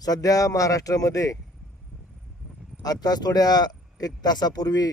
सध्या महाराष्ट्रामध्ये आत्ताच थोड्या एक तासापूर्वी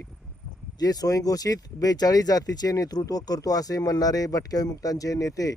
जे स्वयंघोषित बेचाळीस जातीचे नेतृत्व करतो असे म्हणणारे भटक्या विमुक्तांचे नेते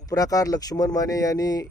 उपराकार लक्ष्मण माने यांनी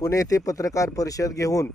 पुणे येथे पत्रकार परिषद घेऊन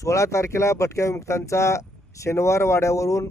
सोळा तारखेला भटक्या विमुक्तांचा शनिवार वाड्यावरून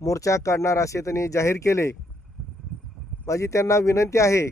मोर्चा काढणार असे त्यांनी जाहीर केले. माझी त्यांना विनंती आहे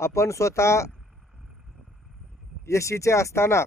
आपण स्वतः यशीचे असताना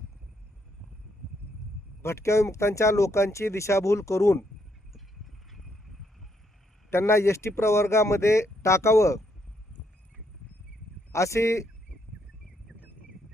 भटक्या विमुक्तांच्या लोकांची दिशाभूल करून त्यांना एस टी प्रवर्गामध्ये टाकावं अशी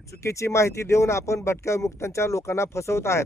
चुकीची माहिती देऊन आपण भटक्या विमुक्तांच्या लोकांना फसवत आहेत.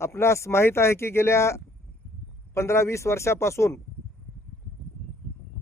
आपणास माहीत आहे की गेल्या पंधरा वीस वर्षापासून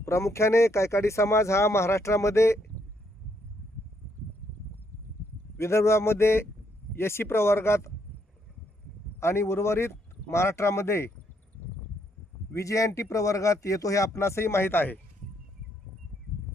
प्रामुख्याने कायकाडी समाज हा महाराष्ट्रामध्ये विदर्भामध्ये एसी प्रवर्गात आणि उर्वरित महाराष्ट्रामध्ये विजय एन टी प्रवर्गात येतो हे आपणासही माहीत आहे.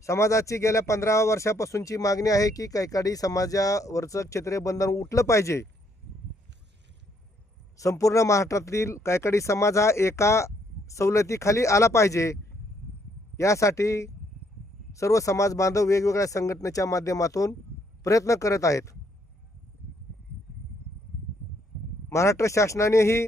समाजाची गेल्या पंधरा वर्षापासूनची मागणी आहे की कैकाडी समाजावरचं क्षेत्रीय बंधन उठलं पाहिजे. संपूर्ण महाराष्ट्रातील कैकाडी समाज हा एका सवलतीखाली आला पाहिजे. यासाठी सर्व समाज बांधव वेगवेगळ्या संघटनेच्या माध्यमातून प्रयत्न करत आहेत. महाराष्ट्र शासनानेही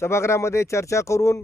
सभागृहामध्ये चर्चा करून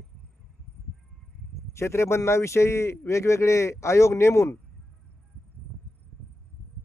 क्षेत्रेबंधनाविषयी वेगवेगळे आयोग नेमून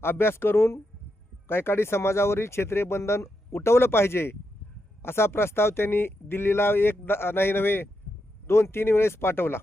अभ्यास करून कैकाडी समाजावरील क्षेत्रीय बंधन उठवलं पाहिजे असा प्रस्ताव त्यांनी दिल्लीला एक नाही नव्हे दोन तीन वेळेस पाठवला.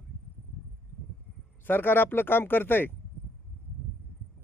सरकार आपलं काम करतंय.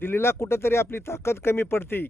दिल्लीला कुठंतरी आपली ताकद कमी पडती.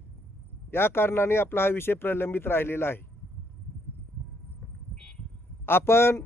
या कारणाने आपला हा विषय प्रलंबित राहिलेला आहे. आपण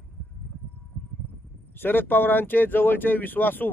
शरद पवारांचे जवळचे विश्वासू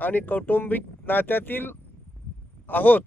आणि कौटुंबिक नात्यातील आहोत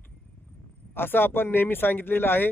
असं आपण नेहमी सांगितलेलं आहे.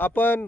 आपण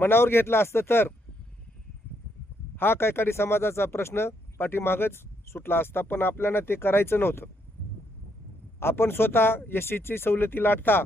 मनावर घेतला असतं तर हा कैकाडी समाजाचा प्रश्न पाठीमागच सुटला असता पण आपल्याला ते करायचं नव्हतं. आपण स्वतः यशीची सवलती लाटता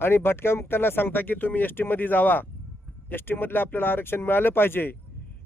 आणि भटक्यामुक्तांना सांगता की तुम्ही एस टीमध्ये जावा. एस टीमधलं आपल्याला आरक्षण मिळालं पाहिजे.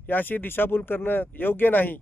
ही अशी दिशाभूल करणं योग्य नाही.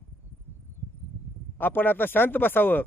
आपण आता शांत बसावं.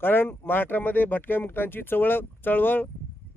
कारण महाराष्ट्रामध्ये भटक्यामुक्तांची चवळ चळवळ चळवळ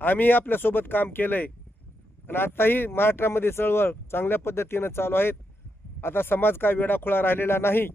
आम्ही आपल्यासोबत काम केलं आहे आणि आत्ताही महाराष्ट्रामध्ये चळवळ चांगल्या पद्धतीनं चालू आहेत. आता समाज काय वेडाखुळा राहिलेला नाही.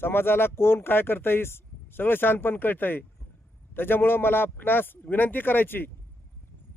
समाजाला कोण काय करतंय सगळं शानपण कळतंय. त्याच्यामुळं मला आपणास विनंती करायची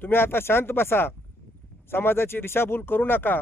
तुम्ही आता शांत बसा. समाजाची दिशाभूल करू नका.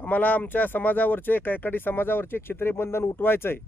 आम्हाला आमच्या समाजावरचे कैकाडी समाजावरचे क्षेत्रीय बंधन उठवायचं आहे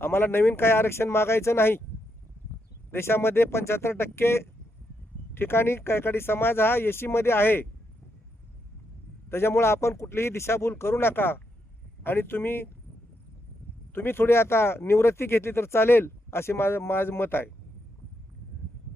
आम्हाला नवीन काही आरक्षण मागायचं नाही. देशामध्ये पंच्याहत्तर टक्के ठिकाणी कैकाडी समाज हा एसीमध्ये आहे. त्याच्यामुळं आपण कुठलीही दिशाभूल करू नका. आणि तुम्ही तुम्ही थोडी आता निवृत्ती घेतली तर चालेल असे माझं माझं मत आहे.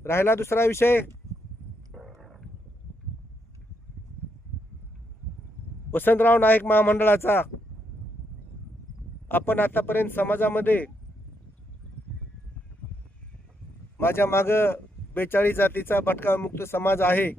राहिला दुसरा विषय. वसंतराव नाईक महामंडळाचा. आपण आतापर्यंत समाजामध्ये माझ्या माग बेचाळीस जातीचा भटका मुक्त समाज आहे.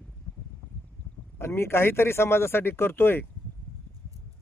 आणि मी काहीतरी समाजासाठी करतोय.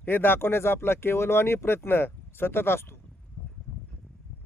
हे दाखवण्याचा आपला केवलवाणी प्रयत्न सतत असतो.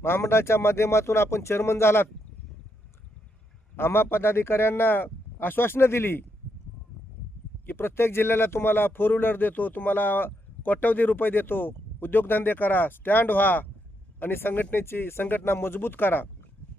महामंडळाच्या माध्यमातून आपण चेअरमन झालात. आम्हा पदाधिकाऱ्यांना आश्वासनं दिली की प्रत्येक जिल्ह्याला तुम्हाला फोर व्हीलर देतो तुम्हाला कोट्यवधी रुपये देतो उद्योगधंदे करा स्टँड व्हा आणि संघटनेची संघटना मजबूत करा.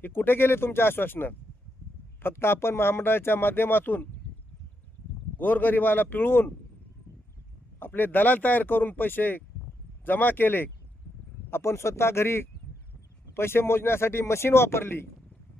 हे कुठे गेले तुमचे आश्वासनं? फक्त आपण महामंडळाच्या माध्यमातून गोरगरिबाला पिळवून आपले दलाल तयार करून पैसे जमा केले. आपण स्वतः घरी पैसे मोजण्यासाठी मशीन वापरली.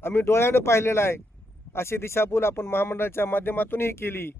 आम्ही डोळ्यानं पाहिलेलं आहे. अशी दिशाभूल आपण महामंडळाच्या माध्यमातूनही केली.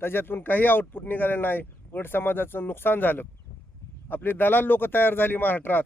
त्याच्यातून काही आउटपुट निघालेलं नाही. गट समाजाचं नुकसान झालं. आपली दलाल लोक तयार झाली महाराष्ट्रात.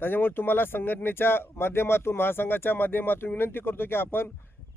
त्याच्यामुळे तुम्हाला संघटनेच्या माध्यमातून महासंघाच्या माध्यमातून विनंती करतो की आपण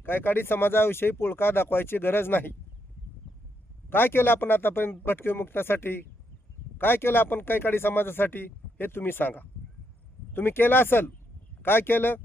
कायकाडी समाजाविषयी पुळका दाखवायची गरज नाही. काय केलं आपण आतापर्यंत भटकेमुक्तासाठी? काय केलं आपण कायकाडी समाजासाठी? हे तुम्ही सांगा. तुम्ही केलं असेल. काय केलं?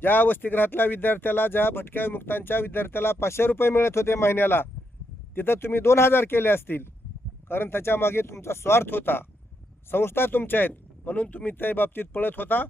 ज्या वसतिगृहातल्या विद्यार्थ्याला ज्या भटक्या विमुक्तांच्या विद्यार्थ्याला पाचशे रुपये मिळत होते महिन्याला तिथं तुम्ही दोन हजार केले असतील. कारण त्याच्यामागे तुमचा स्वार्थ होता. संस्था तुमच्या आहेत. म्हणून तुम्ही त्या बाबतीत पळत होता.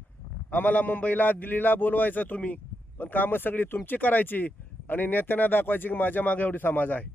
आम्हाला मुंबईला दिल्लीला बोलवायचं तुम्ही. पण कामं सगळी तुमची करायची आणि नेत्यांना दाखवायची की माझ्या मागे एवढी समाज आहे.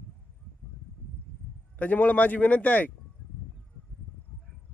त्याच्यामुळं माझी विनंती आहे.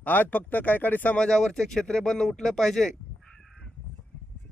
आज फक्त कायकाडी समाजावरचे क्षेत्रे बंद उठलं पाहिजे.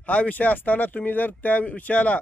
हा विषय असताना तुम्ही जर त्या विषयाला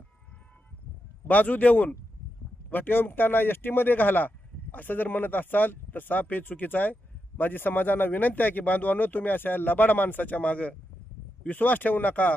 बाजू देऊन भटविमुक्तांना एस टीमध्ये घाला असं जर म्हणत असाल तर साप हे चुकीचं आहे. माझी समाजांना विनंती आहे की बांधवांनो तुम्ही अशा लबाड माणसाच्या मागं विश्वास ठेवू नका.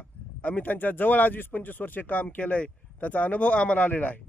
आम्ही त्यांच्या जवळ आज वीस पंचवीस वर्षे काम केलं आहे त्याचा अनुभव आम्हाला आलेला आहे.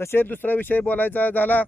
तसेच दुसरा विषय बोलायचा झाला.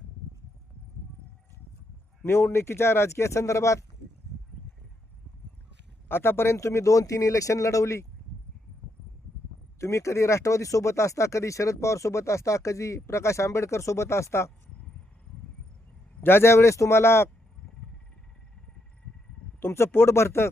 निवडणुकीच्या राजकीय संदर्भात आतापर्यंत तुम्ही दोन तीन इलेक्शन लढवली. तुम्ही कधी राष्ट्रवादी सोबत असता कधी शरद पवार सोबत असता कधी प्रकाश आंबेडकर सोबत असता ज्या ज्या वेळेस तुम्हाला तुमचं पोट भरतं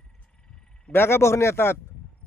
बॅगा भरून येतात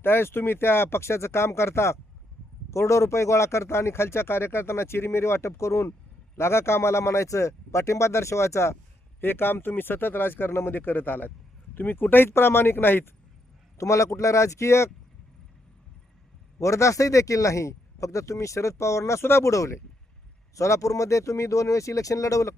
त्यावेळेस तुम्ही त्या पक्षाचं काम करता करोडो रुपये गोळा करता आणि खालच्या कार्यकर्त्यांना चिरीमिरी वाटप करून लागा कामाला म्हणायचं पाठिंबा दर्शवायचा हे काम तुम्ही सतत राजकारणामध्ये करत आलात. तुम्ही कुठेही प्रामाणिक नाहीत. तुम्हाला कुठला राजकीय वरदास्तही देखील नाही. फक्त तुम्ही शरद पवारांना सुद्धा बुडवले. सोलापूरमध्ये तुम्ही दोन वेळेस इलेक्शन लढवलं.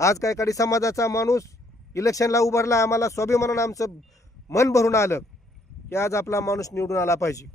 आज काय काळी समाजाचा माणूस इलेक्शनला उभारला आम्हाला स्वाभिमानानं आमचं मन भरून आलं की आज आपला माणूस निवडून आला पाहिजे.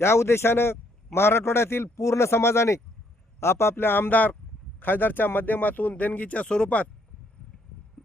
या उद्देशानं मराठवाड्यातील पूर्ण समाजाने आपापल्या आमदार खासदारच्या माध्यमातून देणगीच्या स्वरूपात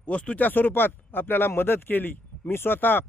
वस्तूच्या स्वरूपात आपल्याला मदत केली. मी स्वतः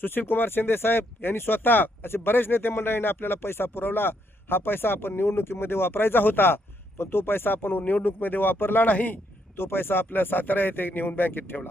सुशीलकुमार शिंदे साहेब यांनी स्वतः असे बरेच नेते मंडळीने आपल्याला पैसा पुरवला. हा पैसा आपण निवडणुकीमध्ये वापरायचा होता. पण तो पैसा आपण निवडणुकीमध्ये वापरला नाही. तो पैसा आपल्या सातारा येथे नेऊन बँकेत ठेवला.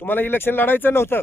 तुम्हाला इलेक्शन लढायचं नव्हतं.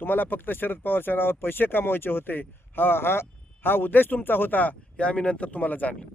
तुम्हाला फक्त शरद पवारच्या नावावर पैसे कमवायचे होते. हा हा हा उद्देश तुमचा होता हे आम्ही नंतर तुम्हाला जाणलं.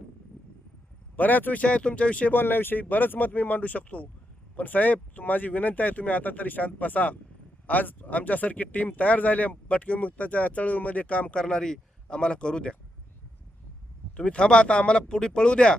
बऱ्याच विषय आहे तुमच्याविषयी बोलण्याविषयी. बरंच मत मी मांडू शकतो. पण साहेब माझी विनंती आहे तुम्ही आता तरी शांत बसा. आज आमच्यासारखी टीम तयार झाली आहे. भटकीमुक्ताच्या चळवळीमध्ये काम करणारी आम्हाला करू द्या. तुम्ही थांबा आता आम्हाला पुढे पळू द्या.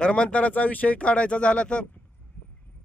धर्मांतराचा विषय काढायचा झाला तर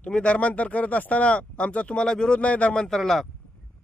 तुम्ही धर्मांतर करत असताना आमचा तुम्हाला विरोध नाही धर्मांतराला.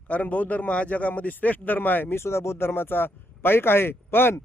कारण बौद्ध धर्म हा जगामध्ये श्रेष्ठ धर्म आहे. मी सुद्धा बौद्ध धर्माचा पाईक आहे. पण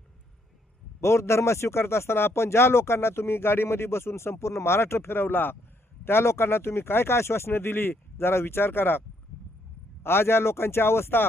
बौद्ध धर्म स्वीकारत असताना आपण ज्या लोकांना तुम्ही गाडीमध्ये बसून संपूर्ण महाराष्ट्र फिरवला त्या लोकांना तुम्ही काय काय आश्वासनं दिली जरा विचार करा. आज या लोकांची अवस्था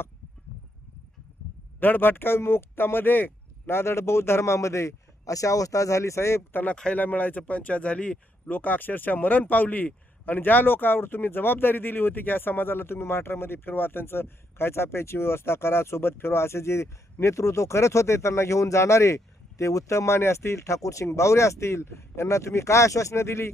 धड भटका विमुक्तामध्ये ना धड बौद्ध धर्मामध्ये. अशी अवस्था झाली साहेब. त्यांना खायला मिळायचं पंचायत झाली. लोक अक्षरशः मरण पावली. आणि ज्या लोकांवर तुम्ही जबाबदारी दिली होती की या समाजाला तुम्ही महाराष्ट्रामध्ये फिरवा त्यांचं खायचा प्यायची व्यवस्था करा सोबत फिरवा असे जे नेतृत्व करत होते त्यांना घेऊन जाणारे ते उत्तम माने असतील ठाकूर सिंग बावरे असतील यांना तुम्ही काय आश्वासनं दिली?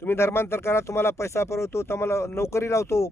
तुम्ही धर्मांतर करा तुम्हाला पैसा पुरवतो तुम्हाला नोकरी लावतो.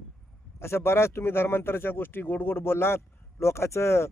अशा बऱ्याच तुम्ही धर्मांतराच्या गोष्टी गोड गोड बोललात. लोकांचं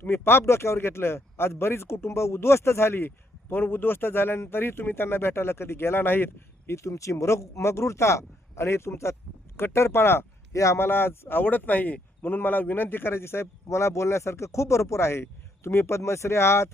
तुम्ही पाप डोक्यावर घेतलं. आज बरीच कुटुंब उद्ध्वस्त झाली. पण उद्ध्वस्त झाल्यानंतरही तुम्ही त्यांना भेटायला कधी गेला नाहीत. ही तुमची मुरग मगरूरता आणि तुमचा कट्टरपणा हे आम्हाला आज आवडत नाही. म्हणून मला विनंती करायची साहेब मला बोलण्यासारखं खूप भरपूर आहे. तुम्ही पद्मश्री आहात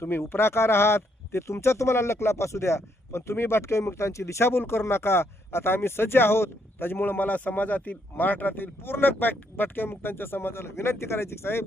तुम्ही उपराकार आहात ते तुमच्या तुम्हाला लकलाप असू द्या पण तुम्ही भटक्या विमुक्तांची दिशाभूल करू नका. आता आम्ही सज्ज आहोत. त्याच्यामुळं मला समाजातील महाराष्ट्रातील पूर्ण बॅक भटक्या विमुक्तांच्या समाजाला विनंती करायची साहेब.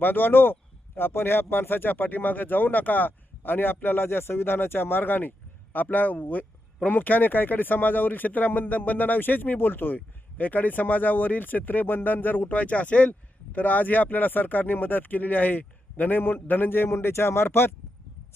बांधवानो आपण ह्या माणसाच्या पाठीमागे जाऊ नका आणि आपल्याला ज्या संविधानाच्या मार्गाने आपल्या व प्रामुख्याने काहीकाडी समाजावरील क्षेत्रबंधन बंधनाविषयीच मी बोलतोय. एखादी समाजावरील क्षेत्रे बंधन जर उठवायचे असेल तर आजही आपल्याला सरकारने मदत केलेली आहे. धने मु धनंजय मुंडेच्या मार्फत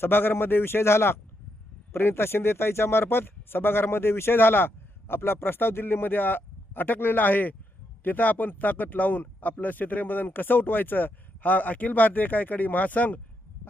सभागृहामध्ये विषय झाला. प्रणिता शिंदेताईच्या मार्फत सभागृहामध्ये विषय झाला. आपला प्रस्ताव दिल्लीमध्ये अटकलेला आहे. तिथं आपण ताकद लावून आपलं क्षेत्रबंधन कसं उठवायचं हा अखिल भारतीय कायकडी महासंघ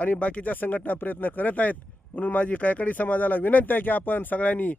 आणि बाकीच्या संघटना प्रयत्न करत आहेत. म्हणून माझी कायकडी समाजाला विनंती आहे की आपण सगळ्यांनी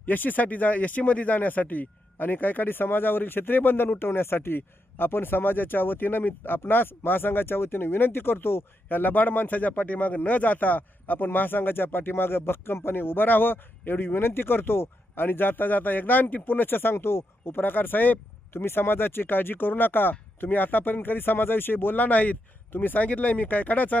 यशीसाठी जा यशीमध्ये जाण्यासाठी आणि कायकाडी समाजावरील क्षेत्रीय बंधन उठवण्यासाठी आपण समाजाच्या वतीनं मी आपणास महासंघाच्या वतीनं विनंती करतो या लबाड माणसाच्या पाठीमागं न जाता आपण महासंघाच्या पाठीमागं भक्कमपणे उभं राहावं एवढी विनंती करतो. आणि जाता जाता एकदा आणखी पुनश्च सांगतो उपराकार साहेब तुम्ही समाजाची काळजी करू नका. तुम्ही आतापर्यंत कधी समाजाविषयी बोलला नाहीत. तुम्ही सांगितलं आहे मी कैकड्याचा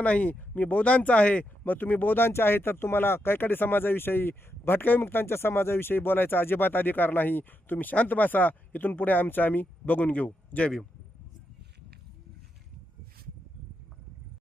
नाही मी बौद्धांचा आहे. मग तुम्ही बौद्धांचे आहे तर तुम्हाला कैकडी समाजाविषयी भटक्या विमुक्तांच्या समाजाविषयी बोलायचा अजिबात अधिकार नाही. तुम्ही शांत बसा इथून पुढे आमचं आम्ही बघून घेऊ. जय भीम.